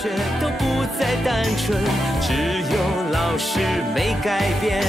学都不再单纯，只有老师没改变。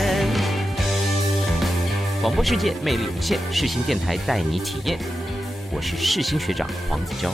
广播世界魅力无限，世新电台带你体验。我是世新学长黄子佼。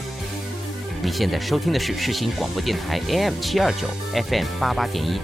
你现在收听的是世新广播电台 AM 七二九 FM 八八点一。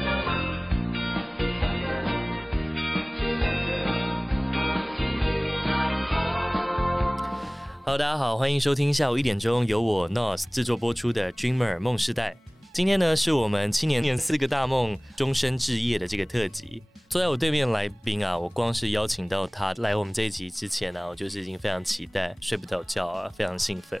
大家好，欢迎收听下午一点钟由我 NOS 制作播出的《Dreamer 梦时代》。今天呢，是我们青年念四个大梦，终身置业的这个特辑。坐在我对面来宾啊，我光是邀请到他来我们这一集之前呢、我就是已经非常期待，睡不着觉啊，非常兴奋。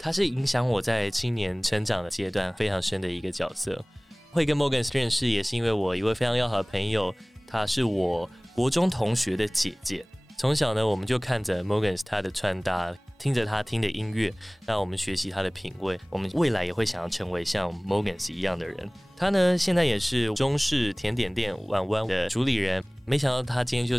他是影响我在青年成长的阶段非常深的一个角色。会跟 Morgan 认识，也是因为我一位非常要好的朋友，她是我国中同学的姐姐。从小呢，我们就看着 Morgan 他的穿搭。听着他听的音乐，让我们学习他的品味。我们未来也会想要成为像 Morgans 一样的人。他呢，现在也是中式甜点店晚湾的主理人。没想到他今天就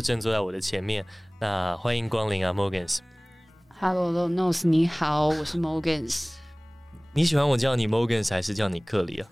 正坐在我的前面。那欢迎光临啊，Morgan's。Hello, Nose，你好，我是 Morgans。你喜欢我叫你 Morgans 还是叫你克里啊？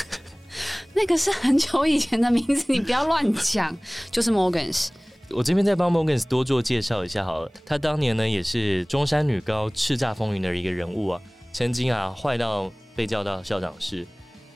那个是很久以前的名字，你不要乱讲。就是 Morgans。我这边再帮 Morgans 多做介绍一下好了。他当年呢也是中山女高叱咤风云的一个人物啊，曾经啊坏到被叫到校长室，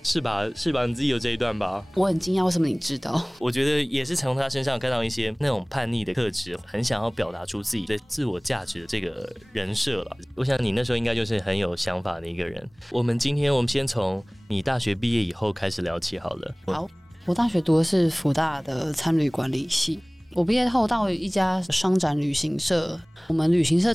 是吧？是吧？你自己有这一段吧？我很惊讶，为什么你知道？我觉得也是从他身上看到一些那种叛逆的特质，很想要表达出自己的自我价值的这个人设了。我想你那时候应该就是很有想法的一个人。我们今天我们先从你大学毕业以后开始聊起好了。好，我大学读的是福大的餐旅管理系。我毕业后到一家商展旅行社，我们旅行社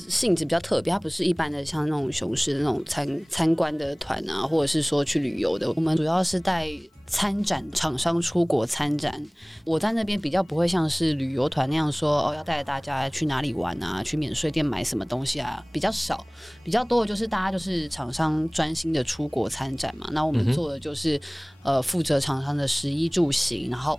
性质比较特别，它不是一般的像那种雄狮那种参参观的团啊，或者是说去旅游的，我们主要是带。参展厂商出国参展，我在那边比较不会像是旅游团那样说哦，要带着大家去哪里玩啊，去免税店买什么东西啊，比较少，比较多的就是大家就是厂商专心的出国参展嘛。那我们做的就是、嗯、呃负责厂商的食衣住行，然后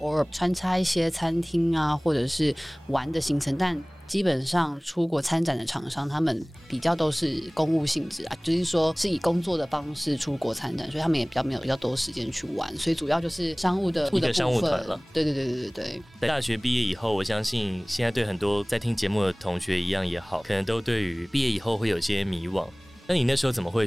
偶尔穿插一些餐厅啊或者是玩的行程，但。基本上出国参展的厂商，他们比较都是公务性质啊，就是说是以工作的方式出国参展，所以他们也比较没有比较多时间去玩，所以主要就是商务的一个商务团了。对对对对对对。在大学毕业以后，我相信现在对很多在听节目的同学一样也好，可能都对于毕业以后会有些迷惘。那你那时候怎么会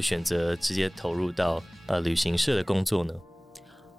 选择直接投入到呃旅行社的工作呢？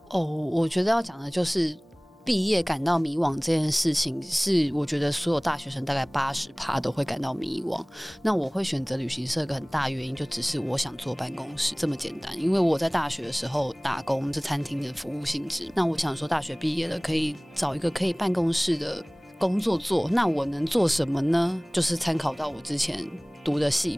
哦，我觉得要讲的就是。毕业感到迷惘这件事情，是我觉得所有大学生大概八十趴都会感到迷惘。那我会选择旅行社，一个很大原因就只是我想坐办公室这么简单。因为我在大学的时候打工是餐厅的服务性质，那我想说大学毕业了可以找一个可以办公室的工作做。那我能做什么呢？就是参考到我之前读的系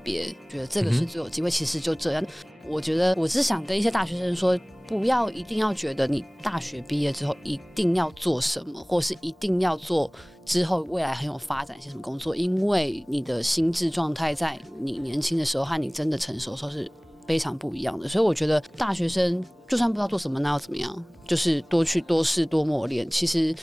别，觉得这个是最有机会。其实就这样，我觉得我是想跟一些大学生说。不要一定要觉得你大学毕业之后一定要做什么，或是一定要做之后未来很有发展些什么工作，因为你的心智状态在你年轻的时候和你真的成熟的时候是非常不一样的。所以我觉得大学生就算不知道做什么，那要怎么样？就是多去多试多磨练。其实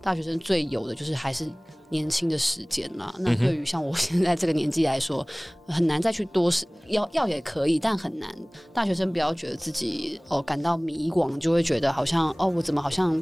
大学生最有的就是还是。年轻的时间啦，那对于像我现在这个年纪来说，很难再去多是，要要也可以，但很难。大学生不要觉得自己哦感到迷惘，就会觉得好像哦我怎么好像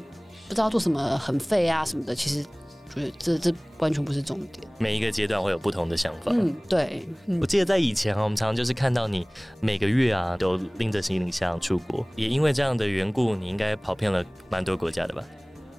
不知道做什么很废啊什么的。其实觉得这这完全不是重点。每一个阶段会有不同的想法。嗯，对。嗯、我记得在以前啊，我们常常就是看到你每个月啊都拎着行李箱出国，也因为这样的缘故，你应该跑遍了蛮多国家的吧？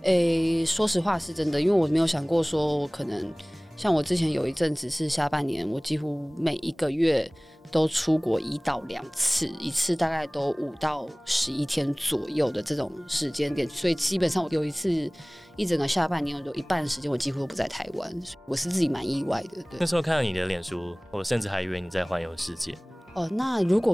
诶、说实话是真的，因为我没有想过说，我可能像我之前有一阵子是下半年，我几乎每一个月都出国一到两次，一次大概都五到十一天左右的这种时间点，所以基本上我有一次一整个下半年，有一半时间我几乎都不在台湾，我是自己蛮意外的。对，那时候看到你的脸书，我甚至还以为你在环游世界。哦，那如果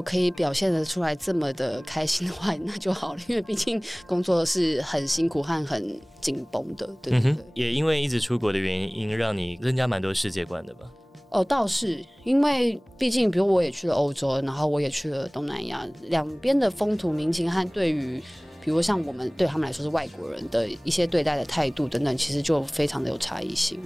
可以表现得出来这么的开心的话，那就好了。因为毕竟工作是很辛苦和很紧绷的，对不对？嗯，也因为一直出国的原因，让你增加蛮多世界观的吧？哦，倒是因为毕竟，比如我也去了欧洲，然后我也去了东南亚，两边的风土民情和对于比如像我们对他们来说是外国人的一些对待的态度等等，其实就非常的有差异性，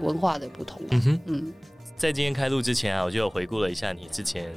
文化的不同。嗯哼，嗯，在今天开录之前啊，我就有回顾了一下你之前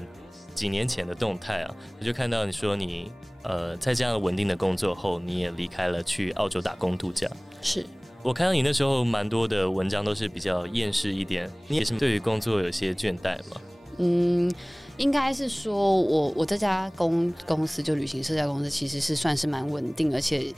几年前的动态啊，我就看到你说你呃在这样稳定的工作后，你也离开了去澳洲打工度假。是我看到你那时候蛮多的文章都是比较厌世一点，你也是对于工作有些倦怠吗？嗯。应该是说我，我这家公公司就旅行社这家公司，其实是算是蛮稳定，而且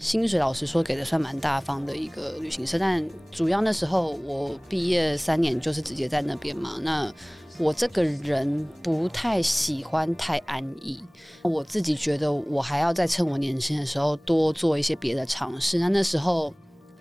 薪水老实说给的算蛮大方的一个旅行社。但主要那时候我毕业三年就是直接在那边嘛，那我这个人不太喜欢太安逸，我自己觉得我还要再趁我年轻的时候多做一些别的尝试。那那时候。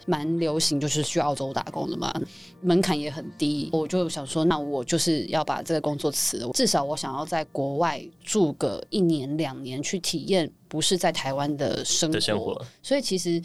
蛮流行，就是去澳洲打工的嘛，门槛也很低。我就想说，那我就是要把这个工作辞了。至少我想要在国外住个一年两年，去体验不是在台湾的生活。生活。所以其实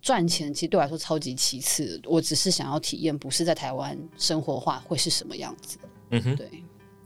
赚钱其实对我来说超级其次，我只是想要体验不是在台湾生活化会是什么样子。嗯哼，对。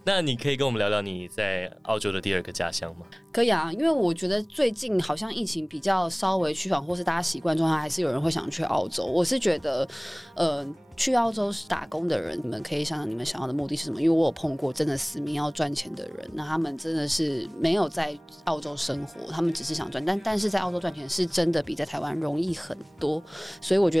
那你可以跟我们聊聊你在澳洲的第二个家乡吗？可以啊，因为我觉得最近好像疫情比较稍微趋缓，或是大家习惯状态，还是有人会想去澳洲。我是觉得，呃，去澳洲打工的人，你们可以想想你们想要的目的是什么？因为我有碰过真的死命要赚钱的人，那他们真的是没有在澳洲生活，他们只是想赚，但但是在澳洲赚钱是真的比在台湾容易很多。所以我觉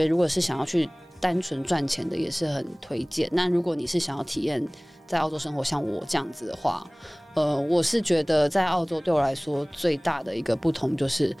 得，如果是想要去单纯赚钱的，也是很推荐。那如果你是想要体验，在澳洲生活，像我这样子的话，呃，我是觉得在澳洲对我来说最大的一个不同就是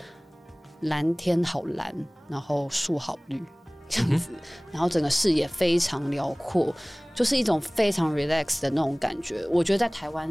蓝天好蓝，然后树好绿这样子，然后整个视野非常辽阔，就是一种非常 relax 的那种感觉。我觉得在台湾，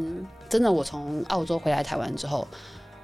真的，我从澳洲回来台湾之后，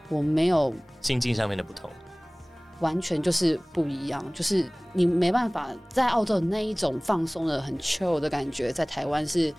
我没有心境上面的不同，完全就是不一样，就是你没办法在澳洲那一种放松的很 chill 的感觉，在台湾是。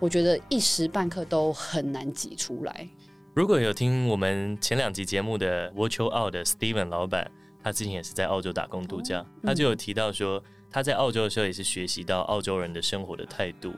我觉得一时半刻都很难挤出来。如果有听我们前两集节目的 Virtual Out 的 Steven 老板，他之前也是在澳洲打工度假，嗯、他就有提到说，他在澳洲的时候也是学习到澳洲人的生活的态度，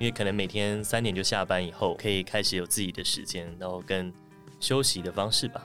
因为可能每天三点就下班以后，可以开始有自己的时间，然后跟休息的方式吧。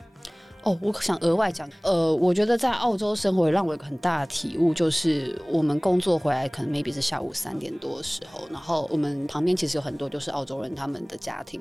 哦，我想额外讲，呃，我觉得在澳洲生活让我有个很大的体悟，就是我们工作回来可能 maybe 是下午三点多的时候，然后我们旁边其实有很多就是澳洲人他们的家庭，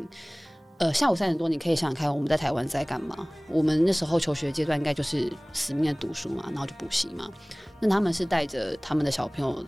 呃，下午三点多你可以想想看我们在台湾在干嘛？我们那时候求学阶段应该就是死命的读书嘛，然后就补习嘛，那他们是带着他们的小朋友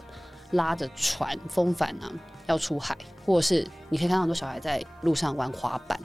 拉着船风帆啊要出海，或者是你可以看到很多小孩在路上玩滑板。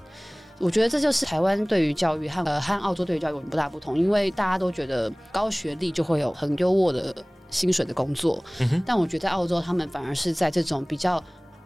我觉得这就是台湾对于教育和呃和澳洲对于教育不大不同，因为大家都觉得高学历就会有很优渥的薪水的工作，嗯，但我觉得在澳洲他们反而是在这种比较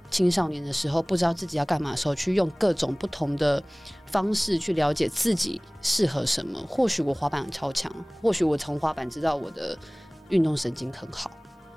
青少年的时候，不知道自己要干嘛的时候，去用各种不同的方式去了解自己适合什么。或许我滑板很超强，或许我从滑板知道我的运动神经很好。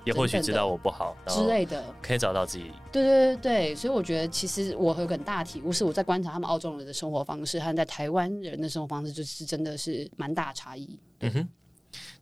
也或许知道我不好之类的，可以找到自己。对对对对，所以我觉得其实我有个很大体悟，是我在观察他们澳洲人的生活方式和在台湾人的生活方式，就是真的是蛮大差异。嗯哼，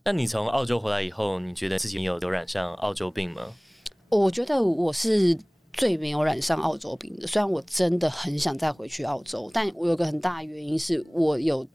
那你从澳洲回来以后，你觉得自己有有染上澳洲病吗？我觉得我是最没有染上澳洲病的，虽然我真的很想再回去澳洲，但我有个很大的原因是我有。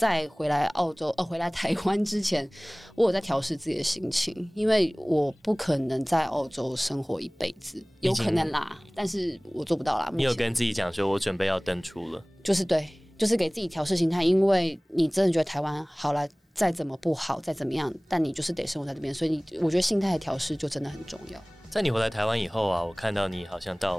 在回来澳洲 呃，回来台湾之前，我有在调试自己的心情，因为我不可能在澳洲生活一辈子，有可能啦，但是我做不到啦。你有跟自己讲说，我准备要登出了，就是对，就是给自己调试心态，因为你真的觉得台湾好了，再怎么不好，再怎么样，但你就是得生活在这边，所以你我觉得心态的调试就真的很重要。在你回来台湾以后啊，我看到你好像到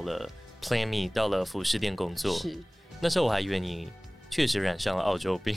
了 Plan Me，到了服饰店工作，是那时候我还以为你。确实染上了澳洲病，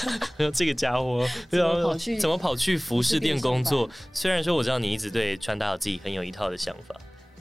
这个家伙怎么跑去怎么跑去服饰店工作？虽然说我知道你一直对穿搭有自己很有一套的想法，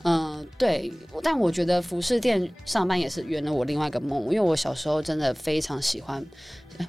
嗯，对，但我觉得服饰店上班也是圆了我另外一个梦，因为我小时候真的非常喜欢。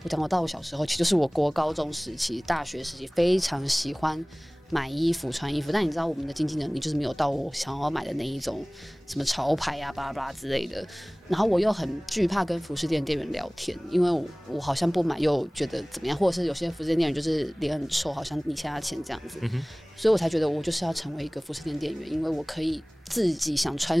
我讲我到我小时候，其实就是我国高中时期、大学时期非常喜欢买衣服、穿衣服，但你知道我们的经济能力就是没有到我想要买的那一种什么潮牌啊、巴拉巴拉之类的。然后我又很惧怕跟服饰店店员聊天，因为我，我好像不买又觉得怎么样，或者是有些服饰店店员就是脸很臭，好像你欠他钱这样子，嗯，所以我才觉得我就是要成为一个服饰店店员，因为我可以自己想穿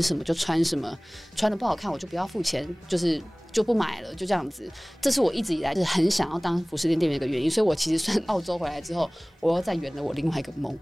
什么就穿什么，穿的不好看我就不要付钱，就是就不买了，就这样子。这是我一直以来是很想要当服饰店店员的一个原因，所以我其实算澳洲回来之后，我又再圆了我另外一个梦。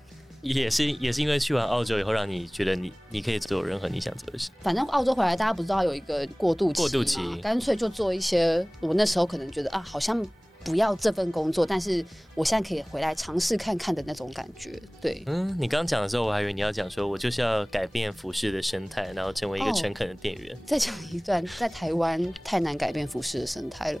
也是也是因为去完澳洲以后，让你觉得你你可以做任何你想做的事。反正澳洲回来，大家不知道有一个过渡期，过渡期，干脆就做一些我那时候可能觉得啊，好像不要这份工作，但是我现在可以回来尝试看看的那种感觉。对，嗯，你刚刚讲的时候，我还以为你要讲说，我就是要改变服饰的生态，然后成为一个诚恳的店员。哦，再讲一段，在台湾太难改变服饰的生态了，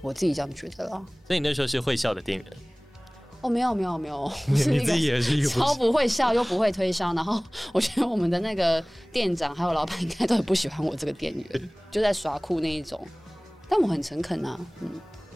我自己这样觉得啦。所以你那时候是会笑的店员。哦，没有没有没有，你自己也是一个超不会笑又不会推销，然后我觉得我们的那个店长还有老板应该都很不喜欢我这个店员，就在耍酷那一种。但我很诚恳啊，嗯。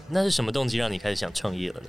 那是什么动机让你开始想创业了呢？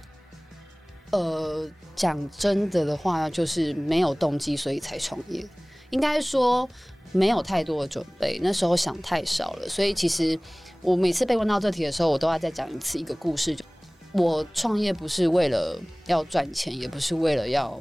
呃，讲真的的话，就是没有动机，所以才创业。应该说没有太多的准备，那时候想太少了，所以其实我每次被问到这题的时候，我都要再讲一次一个故事。就我创业不是为了要赚钱，也不是为了要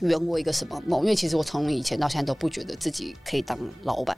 圆我一个什么梦，因为其实我从以前到现在都不觉得自己可以当老板，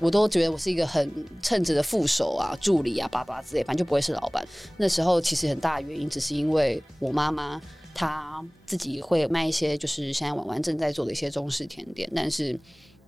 我都觉得我是一个很称职的副手啊、助理啊、爸爸之类，反正就不会是老板。那时候其实很大的原因，只是因为我妈妈她自己会卖一些，就是现在婉婉正在做的一些中式甜点，但是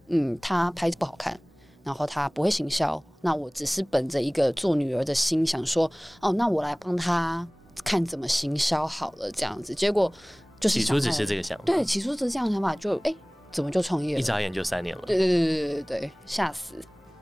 嗯，她拍子不好看。然后她不会行销，那我只是本着一个做女儿的心想说，哦，那我来帮她看怎么行销好了，这样子。结果就是起初只是这个想法，对，起初只是这样想法，就哎，怎么就创业了？一眨眼就三年了。对对对对对对对，吓死！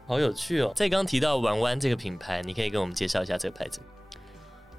好有趣哦。在刚提到玩玩这个品牌，你可以跟我们介绍一下这个牌子。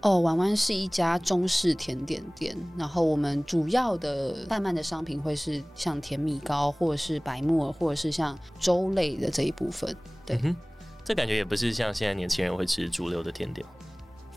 哦，婉婉是一家中式甜点店，然后我们主要的贩卖的商品会是像甜米糕，或者是白木耳，或者是像粥类的这一部分。对，嗯、这感觉也不是像现在年轻人会吃主流的甜点，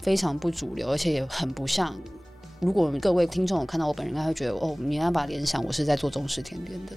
非常不主流，而且也很不像。如果各位听众有看到我本人，应该会觉得哦，你要把联想我是在做中式甜点的，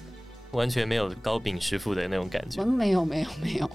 完全没有糕饼师傅的那种感觉。没有，没有，没有。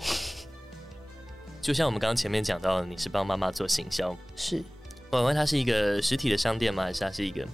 就像我们刚刚前面讲到的，你是帮妈妈做行销，是。婉婉它是一个实体的商店吗？还是它是一个？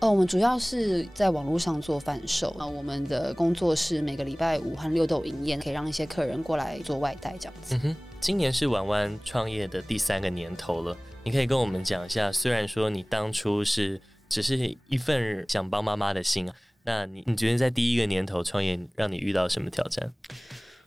哦，我们主要是在网络上做贩售啊。我们的工作室每个礼拜五和六都营业，可以让一些客人过来做外带这样子。嗯哼，今年是婉婉创业的第三个年头了，你可以跟我们讲一下。虽然说你当初是只是一份想帮妈妈的心啊，那你你觉得在第一个年头创业，让你遇到什么挑战？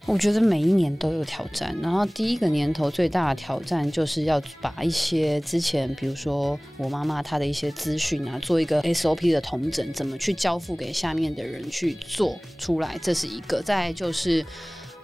我觉得每一年都有挑战，然后第一个年头最大的挑战就是要把一些之前，比如说我妈妈她的一些资讯啊，做一个 SOP 的统整，怎么去交付给下面的人去做出来，这是一个。再就是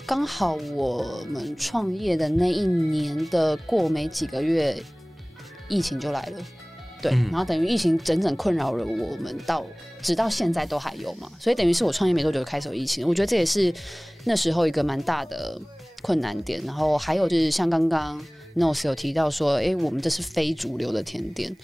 刚好我们创业的那一年的过没几个月，疫情就来了。对，然后等于疫情整整困扰了我们到直到现在都还有嘛，所以等于是我创业没多久就开始有疫情，我觉得这也是那时候一个蛮大的困难点。然后还有就是像刚刚 Nose 有提到说，哎，我们这是非主流的甜点，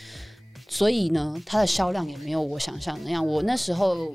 所以呢，它的销量也没有我想象那样。我那时候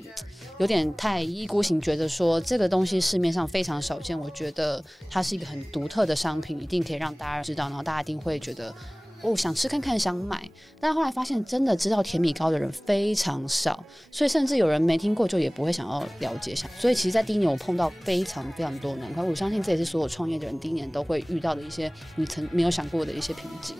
有点太一意孤行，觉得说这个东西市面上非常少见，我觉得它是一个很独特的商品，一定可以让大家知道，然后大家一定会觉得。我、哦、想吃看看，想买，但后来发现真的知道甜米糕的人非常少，所以甚至有人没听过就也不会想要了解。想，所以其实，在第一年我碰到非常非常多的难关，我相信这也是所有创业的人第一年都会遇到的一些你曾没有想过的一些瓶颈。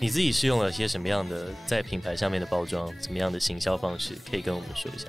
你自己是用了些什么样的在品牌上面的包装，怎么样的行销方式，可以跟我们说一下？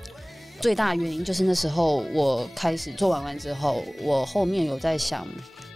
最大的原因就是那时候我开始做完完之后，我后面有在想，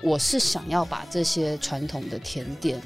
我是想要把这些传统的甜点。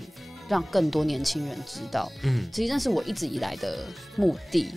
让更多年轻人知道，嗯，其实这是我一直以来的目的。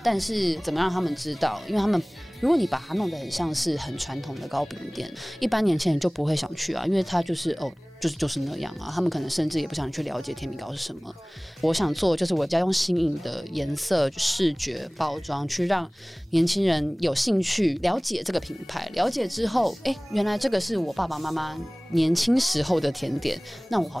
但是怎么让他们知道？因为他们，如果你把它弄得很像是很传统的糕饼店，一般年轻人就不会想去啊，因为他就是哦。就是就是那样啊，他们可能甚至也不想去了解甜品糕是什么。我想做就是我家用新颖的颜色、视觉包装，去让年轻人有兴趣了解这个品牌。了解之后，哎、欸，原来这个是我爸爸妈妈年轻时候的甜点，那我好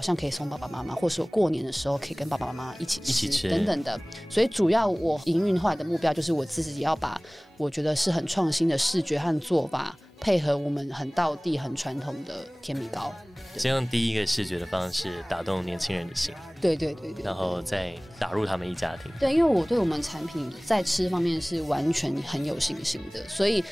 像可以送爸爸妈妈，或是我过年的时候可以跟爸爸妈妈一起吃，一起吃等等的。所以主要我营运后来的目标就是我自己要把我觉得是很创新的视觉和做法。配合我们很道地、很传统的甜米糕。先用第一个视觉的方式打动年轻人的心，对对对对，然后再打入他们一家庭。对，因为我对我们产品在吃方面是完全很有信心的，所以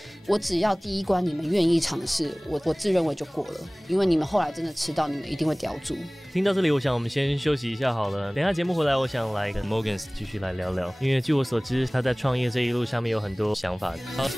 我只要第一关你们愿意尝试，我我自认为就过了。因为你们后来真的吃到，你们一定会叼住。听到这里，我想我们先休息一下好了。等一下节目回来，我想来跟 Morgans 继续来聊聊，因为据我所知，他在创业这一路上面有很多想法。好。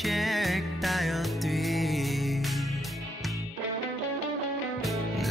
projectile 3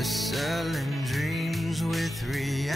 selling dreams with reality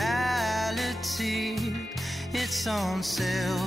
It's on sale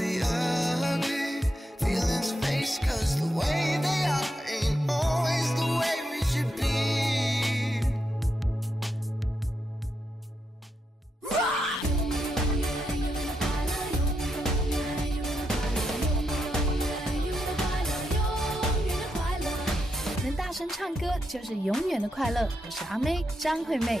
就是永远的快乐。我是阿妹张惠妹。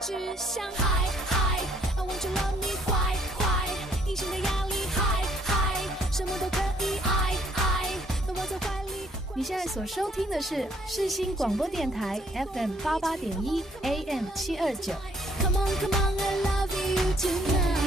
只想嗨嗨，I want to love me 坏坏，隐形的压力嗨嗨，什么都可以爱爱，都抱在怀里。你现在所收听的是世新广播电台 FM 八八点一 AM 七二九。Come on, come on, I love you tonight.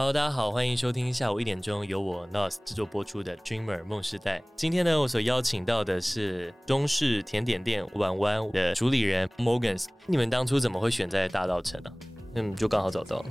Hello，大家好，欢迎收听下午一点钟由我 NOS 制作播出的 Dreamer 梦时代。今天呢，我所邀请到的是中式甜点店晚湾的主理人 Morgans。你们当初怎么会选在大稻城呢？嗯，就刚好找到。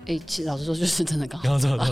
哎、欸，其实老实说，就是真的刚好找到。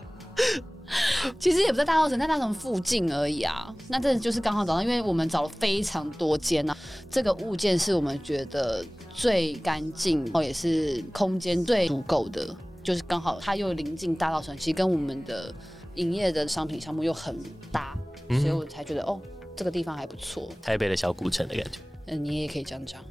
其实也不在大道城，在大稻埕附近而已啊。那这就是刚好找到，因为我们找了非常多间啊。这个物件是我们觉得最干净，然后也是空间最足够的。就是刚好，它又临近大稻城，其实跟我们的营业的商品项目又很搭，嗯、所以我才觉得哦，这个地方还不错。台北的小古城的感觉。嗯，你也可以这样讲。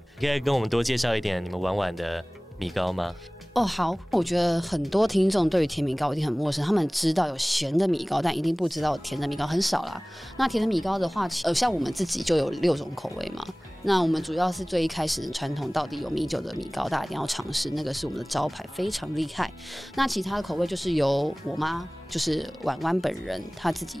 你可以跟我们多介绍一点你们晚晚的米糕吗？哦，好。我觉得很多听众对于甜米糕一定很陌生，他们知道有咸的米糕，但一定不知道甜的米糕很少啦。那甜的米糕的话，呃，像我们自己就有六种口味嘛。那我们主要是最一开始传统到底有米酒的米糕，大家一定要尝试，那个是我们的招牌，非常厉害。那其他的口味就是由我妈，就是婉婉本人，她自己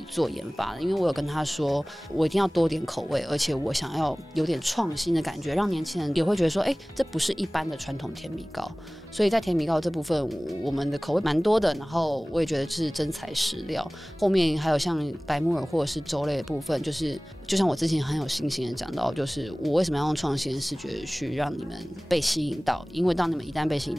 做研发的。因为我有跟她说，我一定要多点口味，而且我想要有点创新的感觉，让年轻人也会觉得说，哎，这不是一般的传统甜米糕。所以在甜米糕这部分，我们的口味蛮多的。然后我也觉得是真材实料。后面还有像白木耳或者是粥类的部分，就是就像我之前很有信心的讲到，就是我为什么要用创新视觉去让你们被吸引到？因为当你们一旦被吸引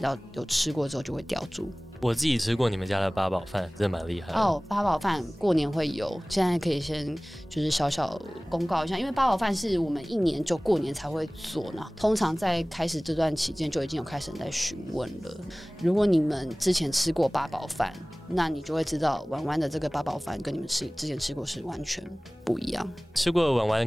到，有吃过之后就会吊住。我自己吃过你们家的八宝饭，真的蛮厉害哦。八宝饭过年会有，现在可以先就是小小公告一下，因为八宝饭是我们一年就过年才会做呢。通常在开始这段期间就已经有开始在询问了。如果你们之前吃过八宝饭，那你就会知道婉婉的这个八宝饭跟你们吃之前吃过是完全不一样。吃过婉婉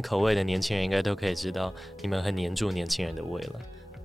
口味的年轻人应该都可以知道，你们很黏住年轻人的胃了。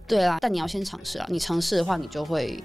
对啦，但你要先尝试啊，你尝试的话，你就会。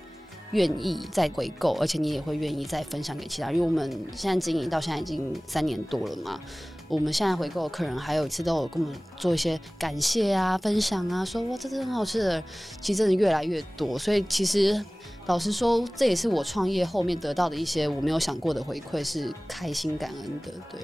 愿意再回购，而且你也会愿意再分享给其他，因为我们现在经营到现在已经三年多了嘛。我们现在回购的客人还有一次都有跟我们做一些感谢啊、分享啊，说哇，这真的很好吃的，其实真的越来越多。所以其实老实说，这也是我创业后面得到的一些我没有想过的回馈，是开心感恩的。对，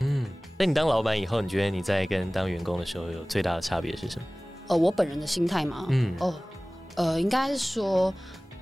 嗯，那你当老板以后，你觉得你在跟当员工的时候有最大的差别是什么？呃，我本人的心态嘛？嗯，哦，呃，应该是说。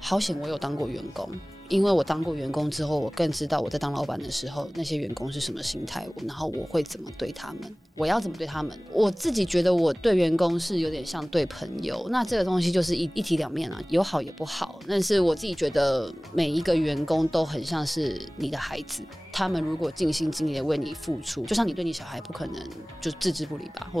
好险，我有当过员工，因为我当过员工之后，我更知道我在当老板的时候，那些员工是什么心态，然后我会怎么对他们，我要怎么对他们。我自己觉得我对员工是有点像对朋友，那这个东西就是一一体两面啊，有好也不好。但是我自己觉得每一个员工都很像是你的孩子，他们如果尽心尽力的为你付出，就像你对你小孩不可能就置之不理吧，或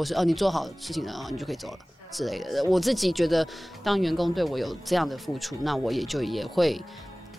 者是哦你做好事情了，然后你就可以走了。之类的，我自己觉得，当员工对我有这样的付出，那我也就也会，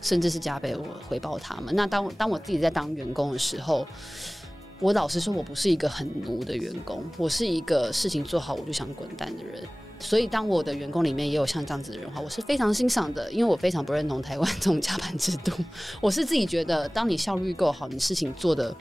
甚至是加倍我回报他们。那当当我自己在当员工的时候，我老实说，我不是一个很奴的员工，我是一个事情做好我就想滚蛋的人。所以，当我的员工里面也有像这样子的人的话，我是非常欣赏的，因为我非常不认同台湾这种加班制度。我是自己觉得，当你效率够好，你事情做的。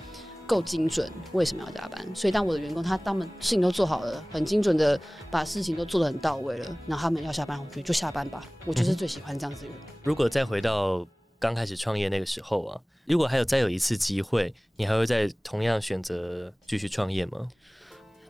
够精准，为什么要加班？所以当我的员工他他们事情都做好了，很精准的把事情都做得很到位了，那他们要下班，我觉得就下班吧。我就是最喜欢这样子。如果再回到刚开始创业那个时候啊，如果还有再有一次机会，你还会再同样选择继续创业吗？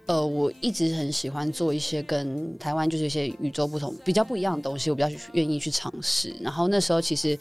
呃，我一直很喜欢做一些跟台湾就是一些与众不同、比较不一样的东西，我比较愿意去尝试。然后那时候其实。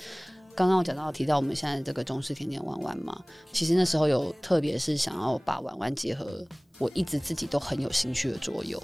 刚刚我讲到提到我们现在这个中式甜点玩玩嘛，其实那时候有特别是想要把玩玩结合，我一直自己都很有兴趣的桌游，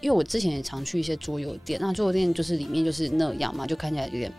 因为我之前也常去一些桌游店，那桌游店就是里面就是那样嘛，就看起来有点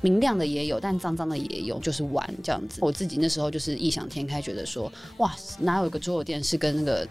明亮的也有，但脏脏的也有，就是玩这样子。我自己那时候就是异想天开，觉得说哇，哪有一个桌游店是跟那个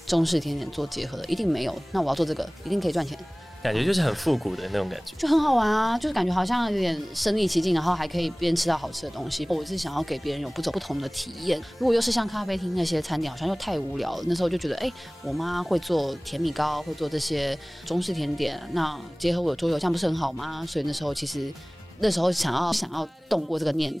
中式甜点做结合的？一定没有，那我要做这个，一定可以赚钱。感觉就是很复古的那种感觉，就很好玩啊！就是感觉好像有点身临其境，然后还可以边吃到好吃的东西。我是想要给别人有不走不同的体验。如果又是像咖啡厅那些餐点，好像又太无聊了。那时候就觉得，哎、我妈会做甜米糕，会做这些中式甜点，那结合我的桌游，这样不是很好吗？所以那时候其实那时候想要想要动过这个念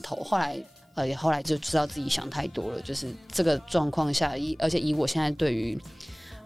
头，后来呃，也后来就知道自己想太多了。就是这个状况下，以而且以我现在对于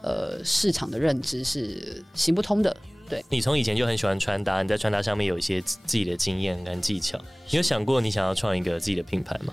呃市场的认知是行不通的。对，你从以前就很喜欢穿搭，你在穿搭上面有一些自己的经验跟技巧。你有想过你想要创一个自己的品牌吗？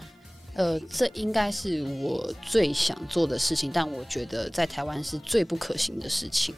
呃，这应该是我最想做的事情，但我觉得在台湾是最不可行的事情。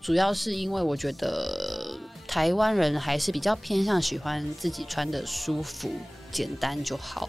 主要是因为我觉得台湾人还是比较偏向喜欢自己穿的舒服、简单就好。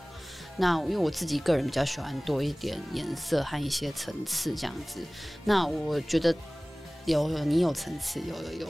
那因为我自己个人比较喜欢多一点颜色和一些层次这样子。那我觉得有有你有层次，有有有。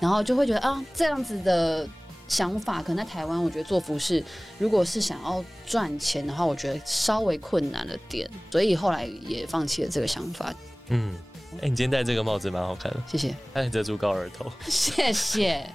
然后就会觉得啊，这样子的想法可能在台湾，我觉得做服饰，如果是想要赚钱的话，我觉得稍微困难了点，所以后来也放弃了这个想法。嗯，哎、欸，你今天戴这个帽子蛮好看的，谢谢。遮住高额头，谢谢。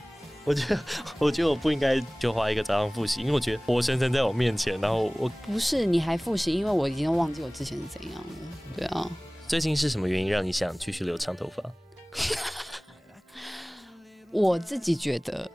我觉得，我觉得我不应该就花一个早上复习，因为我觉得活生生在我面前，然后我不是你还复习，因为我已经忘记我之前是怎样了。对啊，最近是什么原因让你想继续留长头发？我自己觉得，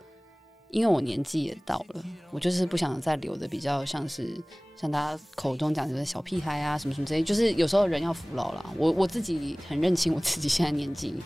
因为我年纪也到了，我就是不想再留的比较像是像大家口中讲的小屁孩啊什么什么之类，就是有时候人要服老了。我我自己很认清我自己现在年纪，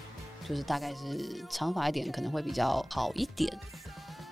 就是大概是长发一点可能会比较好一点。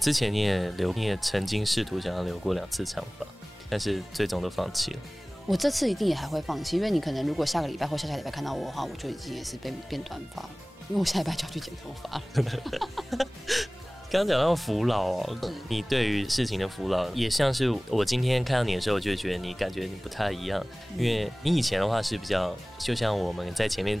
之前你也留，你也曾经试图想要留过两次长发，但是最终都放弃了。我这次一定也还会放弃，因为你可能如果下个礼拜或下下礼拜看到我的话，我就已经也是变变短发了。因为我下礼拜就要去剪头发了，刚讲到服老哦，你对于事情的服老，也像是我今天看到你的时候，我就觉得你感觉你不太一样，因为你以前的话是比较，就像我们在前面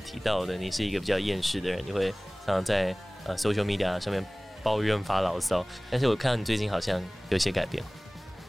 提到的，你是一个比较厌世的人，你会常常在呃 social media 上面抱怨发牢骚，但是我看到你最近好像有些改变。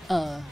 呃，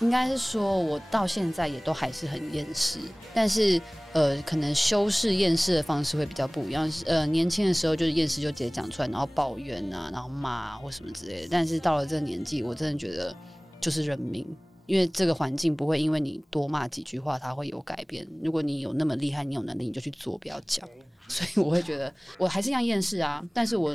应该是说我到现在也都还是很厌世，但是。呃，可能修饰厌世的方式会比较不一样。呃，年轻的时候就是厌世就直接讲出来，然后抱怨啊，然后骂啊或什么之类的。但是到了这个年纪，我真的觉得就是认命，因为这个环境不会因为你多骂几句话，它会有改变。如果你有那么厉害，你有能力，你就去做，不要讲。所以我会觉得我还是一样厌世啊，但是我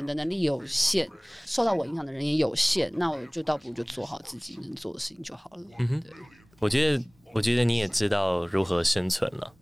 的能力有限，受到我影响的人也有限，那我就倒不如就做好自己能做的事情就好了。嗯哼，对，我觉得，我觉得你也知道如何生存了。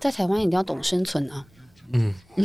在台湾一定要懂生存啊！嗯，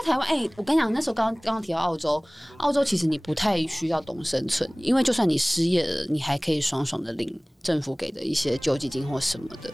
在台湾，哎、欸，我跟你讲，那时候刚刚刚提到澳洲，澳洲其实你不太需要懂生存，因为就算你失业了，你还可以爽爽的领政府给的一些救济金或什么的。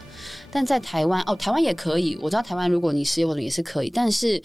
但在台湾，哦，台湾也可以，我知道台湾如果你失业或者也是可以，但是。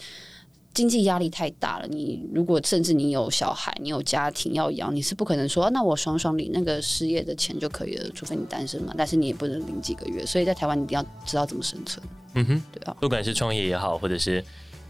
经济压力太大了，你如果甚至你有小孩，你有家庭要养，你是不可能说，啊、那我爽爽领那个失业的钱就可以了，除非你单身嘛。但是你也不能领几个月，所以在台湾你一定要知道怎么生存。嗯哼，对啊，不管是创业也好，或者是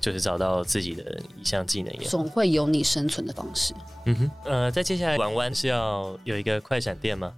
就是找到自己的一项技能也好，总会有你生存的方式。嗯哼，呃，在接下来玩弯是要有一个快闪店吗？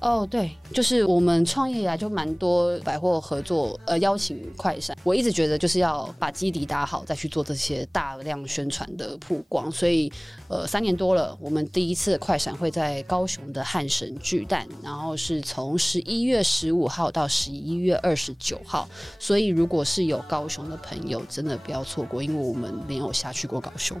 哦，对，就是我们创业以来就蛮多百货合作，呃，邀请快闪。我一直觉得就是要把基底打好，再去做这些大量宣传的曝光。所以，呃，三年多了，我们第一次快闪会在高雄的汉神巨蛋，然后是从十一月十五号到十一月二十九号。所以，如果是有高雄的朋友，真的不要错过，因为我们没有下去过高雄。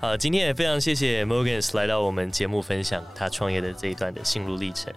好，今天也非常谢谢 Morgans 来到我们节目分享他创业的这一段的心路历程。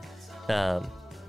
那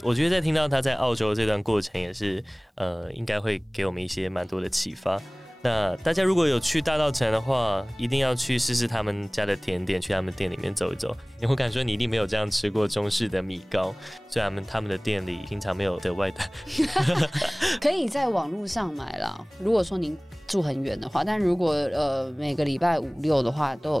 我觉得在听到他在澳洲这段过程，也是呃，应该会给我们一些蛮多的启发。那大家如果有去大稻城的话，一定要去试试他们家的甜点，去他们店里面走一走。你会感觉你一定没有这样吃过中式的米糕，虽然他们他们的店里平常没有的外带，可以在网络上买啦。如果说您。住很远的话，但如果呃每个礼拜五六的话都有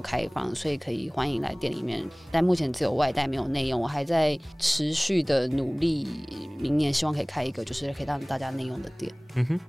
开放，所以可以欢迎来店里面。但目前只有外带没有内用，我还在持续的努力，明年希望可以开一个，就是可以让大家内用的店。嗯哼。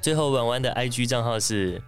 最后婉婉的 IG 账号是？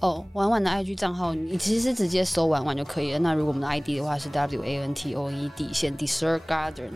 哦，婉婉的 IG 账号，你其实是直接搜婉婉就可以了。那如果我们的 ID 的话是 W A N T O E 底线 Dessert Garden，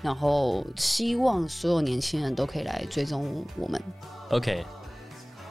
然后希望所有年轻人都可以来追踪我们。OK。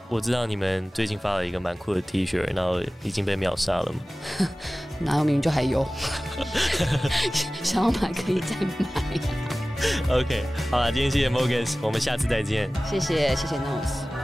我知道你们最近发了一个蛮酷的 T 恤，然后已经被秒杀了嘛？哪有明明就还有，想要买可以再买。OK，好了，今天谢谢 Morgans，我们下次再见。谢谢谢谢 Nose。